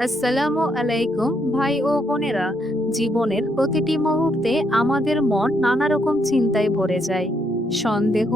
আসসালামু আলাইকুম ভাই ও বোনেরা। জীবনের প্রতিটি মুহূর্তে আমাদের মন নানা রকম চিন্তায় ভরে যায়। সন্দেহ,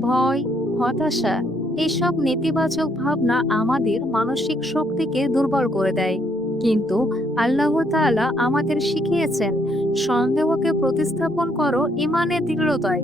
ভয়, হতাশা, এসব নেতিবাচক ভাবনা আমাদের মানসিক শক্তিকে দুর্বল করে দেয়। কিন্তু আল্লাহ তাআলা আমাদের শিখিয়েছেন, সন্দেহকে প্রতিস্থাপন করো ইমানের দৃঢ়তায়।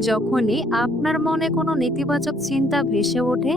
যখনই আপনার মনে কোনো নেতিবাচক চিন্তা ভেসে ওঠে,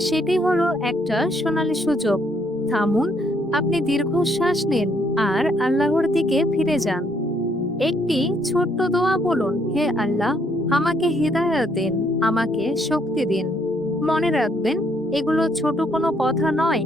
সেটি হলো একটা সোনালী সুযোগ। থামুন আপনি দীর্ঘশ্বাস নিন আর আল্লাহর দিকে ফিরে যান। একটি ছোট্ট দোয়া বলুন, হে আল্লাহ, আমাকে হৃদায়ত দিন, আমাকে শক্তি দিন। মনে রাখবেন, এগুলো ছোট কোনো কথা নয়।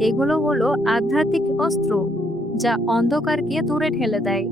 এগুলো হলো আধ্যাত্মিক অস্ত্র, যা অন্ধকারকে দূরে ঠেলে দেয়।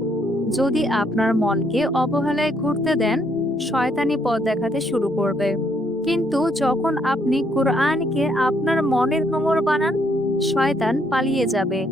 যদি আপনার মনকে অবহেলায় ঘুরতে দেন, শয়তানি পথ দেখাতে শুরু করবে। কিন্তু যখন আপনি কোরআনকে আপনার মনের নোংর বানান শয়তান পালিয়ে যাবে।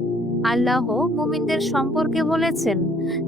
আল্লাহ মুমিনদের সম্পর্কে বলেছেন,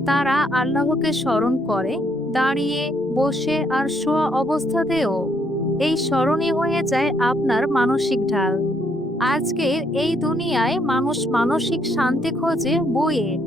তারা আল্লাহকে স্মরণ করে, দাঁড়িয়ে, বসে আর শোয়া অবস্থাতেও। এই স্মরণই হয়ে যায় আপনার মানসিক ঢাল। আজকের এই দুনিয়ায় মানুষ মানসিক শান্তি খোঁজে বইয়ে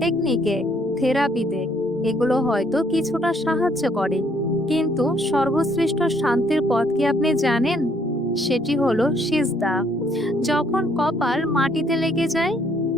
টেকনিকে থেরাপিতে এগুলো হয়তো কিছুটা সাহায্য করে। কিন্তু সর্বশ্রেষ্ঠ শান্তির পথ কি আপনি জানেন? সেটি হলো সিজদা। যখন কপাল মাটিতে লেগে যায়,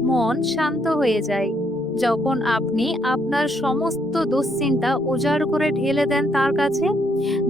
মন শান্ত হয়ে যায়। যখন আপনি আপনার সমস্ত দুশ্চিন্তা উজাড় করে ঢেলে দেন তার কাছে,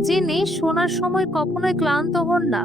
যিনি শোনার সময় কখনোই ক্লান্ত হন না,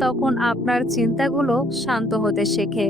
তখন আপনার চিন্তাগুলো শান্ত হতে শেখে।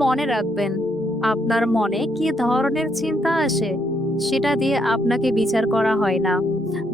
মনে রাখবেন, আপনার মনে কি ধরনের চিন্তা আসে, সেটা দিয়ে আপনাকে বিচার করা হয় না।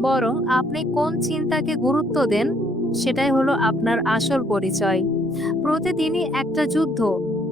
বরং আপনি কোন চিন্তাকে গুরুত্ব দেন, সেটাই হলো আপনার আসল পরিচয়। প্রতিদিনই একটা যুদ্ধ।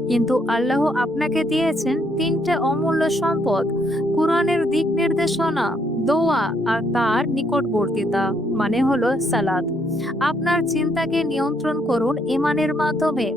কিন্তু আল্লাহ আপনাকে দিয়েছেন তিনটে অমূল্য সম্পদ, কোরআনের দিক নির্দেশনা, দোয়া আর তার নিকটবর্তিতা মানে হলো সালাদ আপনার চিন্তাকে নিয়ন্ত্রণ করুন ইমানের মাধ্যমে,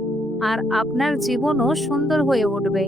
আর আপনার জীবনও সুন্দর হয়ে উঠবে।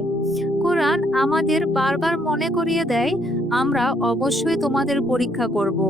কোরআন আমাদের বারবার মনে করিয়ে দেয়, আমরা অবশ্যই তোমাদের পরীক্ষা করব।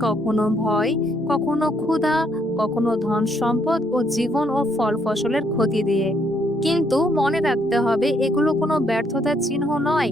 কখনো ভয়, কখনো ক্ষুধা কখনো ধন সম্পদ ও জীবন ও ফল ফসলের ক্ষতি দিয়ে। কিন্তু মনে রাখতে হবে, এগুলো কোনো ব্যর্থতার চিহ্ন নয়,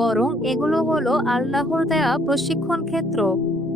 বরং এগুলো হলো আল্লাহর দেয়া প্রশিক্ষণ ক্ষেত্র,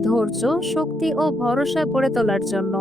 ধৈর্য, শক্তি ও ভরসা গড়ে তোলার জন্য।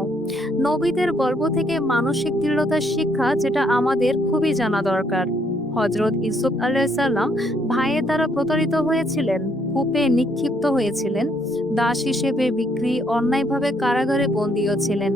নবীদের গল্প থেকে মানসিক দৃঢ়তার শিক্ষা যেটা আমাদের খুবই জানা দরকার। হজরত ইসুফ আলাইসাল্লাম ভাইয়ের দ্বারা প্রতারিত হয়েছিলেন। কূপে নিক্ষিপ্ত হয়েছিলেন। দাস হিসেবে বিক্রি অন্যায়ভাবে কারাগারে বন্দীও ছিলেন।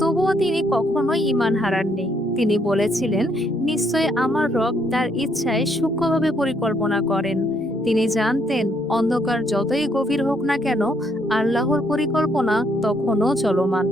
তবুও তিনি কখনোই ইমান হারাননি। তিনি বলেছিলেন, নিশ্চয় আমার রব তার ইচ্ছায় সূক্ষ্মভাবে পরিকল্পনা করেন। তিনি জানতেন, অন্ধকার যতই গভীর হোক না কেন, আল্লাহর পরিকল্পনা তখনও চলমান।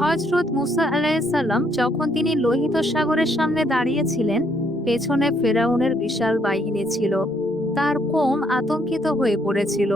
হজরত মুসা আলাইসাল্লাম যখন তিনি লোহিত সাগরের সামনে দাঁড়িয়েছিলেন, পেছনে ফেরাউনের বিশাল বাহিনী ছিল। তার কম আতঙ্কিত হয়ে পড়েছিল।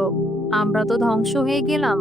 আমরা তো ধ্বংস হয়ে গেলাম।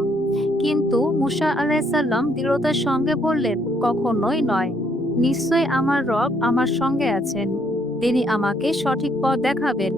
কিন্তু মুসা আলাইসাল্লাম দৃঢ়তার সঙ্গে বললেন, কখনোই নয়। নিশ্চয় আমার রব আমার সঙ্গে আছেন। তিনি আমাকে সঠিক পথ দেখাবেন।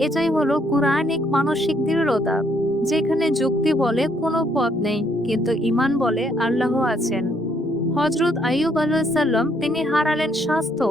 এটাই হলো কোরআনিক মানসিক দৃঢ়তা, যেখানে যুক্তি বলে কোনো পথ নেই, কিন্তু ইমান বলে আল্লাহ আছেন। হজরত আইয়ুব আলাইসাল্লাম তিনি হারালেন স্বাস্থ্য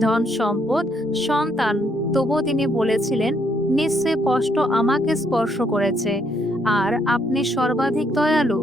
ধন সম্পদ, সন্তান, তবুও তিনি বলেছিলেন নিশ্চয় কষ্ট আমাকে স্পর্শ করেছে। আর আপনি সর্বাধিক দয়ালু।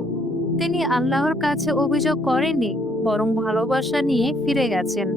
তিনি আল্লাহর কাছে অভিযোগ করেননি, বরং ভালোবাসা নিয়ে ফিরে গেছেন।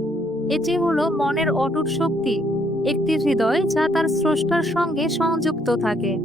এটি হলো মনের অটুট শক্তি, একটি হৃদয় যা তার স্রষ্টার সঙ্গে সংযুক্ত থাকে।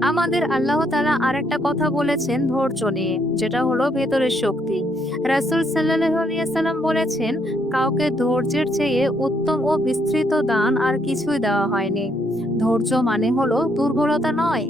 আমাদের আল্লাহ তালা আরেকটা কথা বলেছেন ধৈর্য নিয়ে, যেটা হলো ভেতরের শক্তি। রাসুল সাল্লাম বলেছেন, কাউকে ধৈর্যের চেয়ে উত্তম ও বিস্তৃত দান আর কিছুই দেওয়া হয়নি। ধৈর্য মানে হলো দুর্বলতা নয়,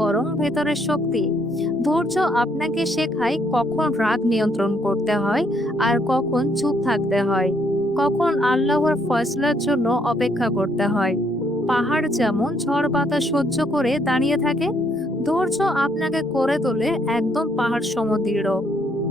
বরং ভেতরের শক্তি। ধৈর্য আপনাকে শেখায় কখন রাগ নিয়ন্ত্রণ করতে হয় আর কখন চুপ থাকতে হয়, কখন আল্লাহর ফয়সলার জন্য অপেক্ষা করতে হয়। পাহাড় যেমন ঝড় বাতাস সহ্য করে দাঁড়িয়ে থাকে, ধৈর্য আপনাকে করে তোলে একদম পাহাড় সমদৃঢ়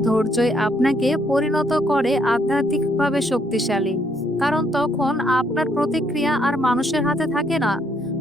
ধৈর্যই আপনাকে পরিণত করে আধ্যাত্মিকভাবে শক্তিশালী, কারণ তখন আপনার প্রতিক্রিয়া আর মানুষের হাতে থাকে না।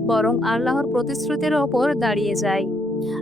বরং আল্লাহর প্রতিশ্রুতির ওপর দাঁড়িয়ে যায়।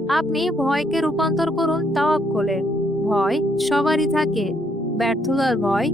আপনি ভয়কে রূপান্তর করুন তাওয়াক্কুলে। ভয় সবারই থাকে। ব্যর্থতার ভয়,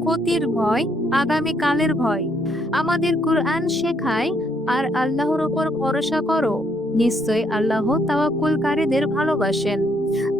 ক্ষতির ভয় আগামী কালের ভয়। আমাদের কুরআন শেখায়, আর আল্লাহর উপর ভরসা করো। নিশ্চয়ই আল্লাহ তাওয়াক্কুলকারীদের ভালোবাসেন।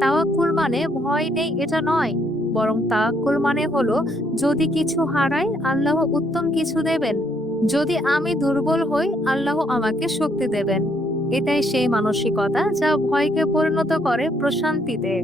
তাওয়াক্কুল মানে ভয় নেই, এটা নয়। বরং তাওয়াক্কুল মানে হলো, যদি কিছু হারাই আল্লাহ উত্তম কিছু দেবেন। যদি আমি দুর্বল হই, আল্লাহ আমাকে শক্তি দেবেন। এটাই সেই মানসিকতা যা ভয়কে পরিণত করে প্রশান্তিতে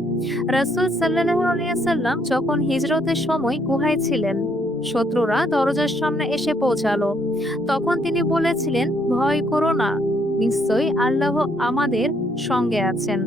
রাসূল সাল্লাম যখন হিজরতের সময় গুহায় ছিলেন, শত্রুরা দরজার সামনে এসে পৌঁছালো। তখন তিনি বলেছিলেন, ভয় করো না, নিশ্চয়ই আল্লাহ আমাদের সঙ্গে আছেন।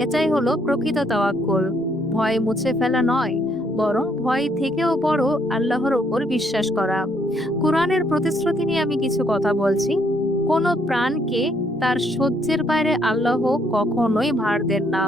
এটাই হলো প্রকৃত তাওয়াক্কুল। ভয় মুছে ফেলা নয় বরং ভয় থেকেও বড় আল্লাহর উপর বিশ্বাস করা। কোরআনের প্রতিশ্রুতি নিয়ে আমি কিছু কথা বলছি। কোনো প্রাণকে তার সহ্যের বাইরে আল্লাহ কখনোই ভার দেন না।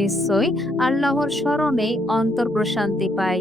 নিশ্চয়ই আল্লাহর স্মরণেই অন্তর প্রশান্তি পায়।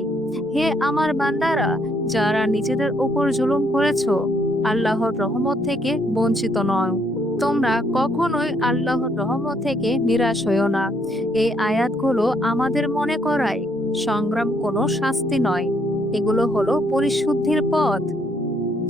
হে আমার বান্দারা, যারা নিজেদের উপর জুলুম করেছ, আল্লাহর রহমত থেকে বঞ্চিত নয় তোমরা কখনোই আল্লাহর রহমত থেকে নিরাশ হইও না। এই আয়াতগুলো আমাদের মনে করায় সংগ্রাম কোনো শাস্তি নয়। এগুলো হলো পরিশুদ্ধির পথ।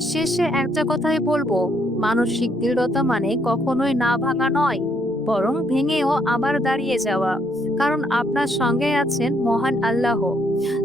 শেষে একটা কথাই বলব, মানসিক দৃঢ়তা মানে কখনোই না ভাঙা নয়, বরং ভেঙেও আবার দাঁড়িয়ে যাওয়া। কারণ আপনার সঙ্গে আছেন মহান আল্লাহ।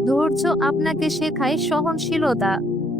ধৈর্য আপনাকে শেখায় সহনশীলতা।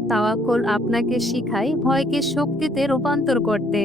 তাওয়াক্কুল আপনাকে শিখায় ভয়কে শক্তিতে রূপান্তর করতে।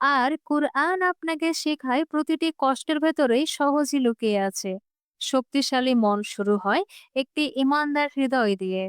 আর কুরআন আপনাকে শেখায় প্রতিটি কষ্টের ভেতরেই সহজই লুকিয়ে আছে। শক্তিশালী মন শুরু হয় একটি ইমানদার হৃদয় দিয়ে।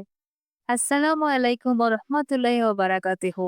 আসসালামু আলাইকুম রহমতুল্লাহ বারাকাতুহু।